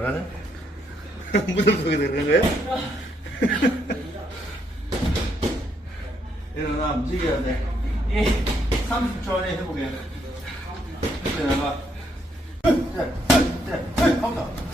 가는? 무덤 속에 들어간 거야? 일어나 움직여야 돼. 예. 30초 안에 해보게. 이제 나가. 자, 자, 자, 가운데.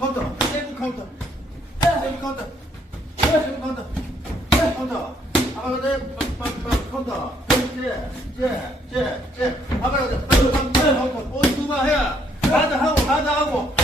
카운터, 세부 카운터, 세부 카운터, 세부 카운터, 카운터, 아바가데 빡빡빡 카운터, 제, 제, 제, 제, 아바가데 빡빡빡 카운터, 오두마 해, 하다 하고, 하다 하고,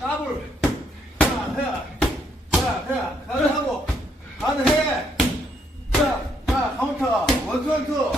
더블, 자, 해, 자, 해, 하다 하고, 하다 해, 자, 자, 카운터, 원투 원투,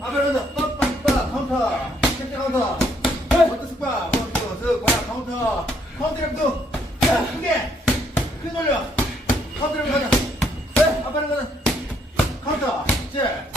아바가데 빡빡빡. 카운터, 세제 카운터, 원투 스파, 원투 스파 카운터, 카운터 또, 자, 크게, 크게 돌려, 카운터로 가자, 네, 아빠는 가자. 카운터, 제,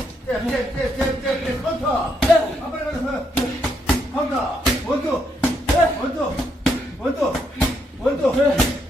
카운터, 아빠는 가자, 카운터, 원투, 원투, 원투, 원투,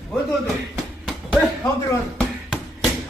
원투, 원투, 네, 카운터로 가자.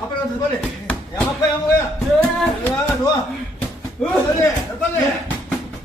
가자, 빨리. 양아빠 양호야. 좋아, 좋아. 빨리, 더 빨리.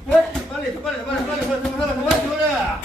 더 빨리, 더 빨리, 더 빨리, 더 빨리, 더 빨리, 더 빨리, 더 빨리, 좋아.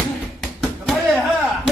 더 빨리, 하나.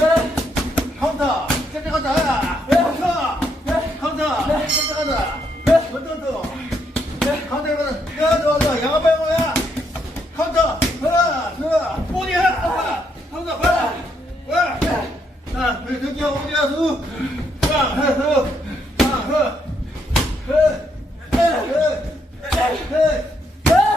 카운터, 세트 간다, 하나. 카운터, 카운터, 세트 간다.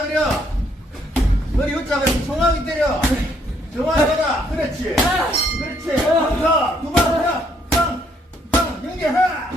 머리 웃자 그려. 머리 웃자 그려. 정확히 때려. 정확히 받아. 그렇지. 그렇지. 카운터. 두번 하나. 빵. 빵. 연결 하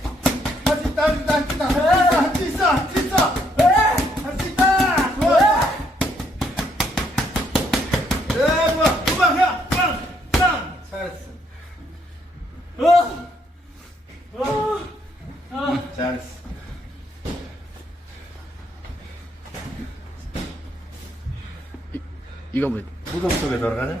이거 뭐 무덤 속에 들어가냐?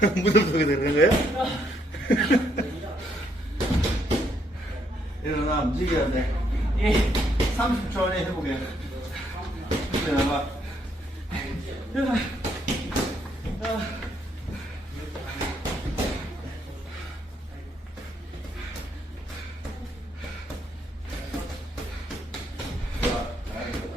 무덤 속에 들어간 거야? 일어나 움직여야 돼. 예. 30초 안에 해보게. 이제 나가. 좋아,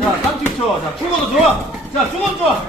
자, 30초. 자, 죽어도 좋아. 자, 죽어도 좋아.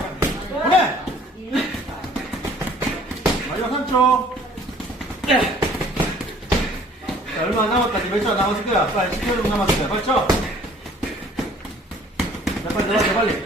그래. 마지막 3초. 자, 얼마 안 남았다. 지금 몇초 남았을 거야. 빨리 10초 정도 남았을 거야. 빨리 쳐. 자, 빨리, 더 빨리, 더 빨리.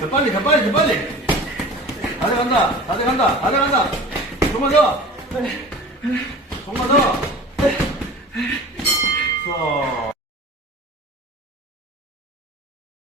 더 빨리, 더 빨리, 더 빨리. 다 돼간다. 다 돼간다. 다 돼간다. 조금만 더. 조금만 더. 서.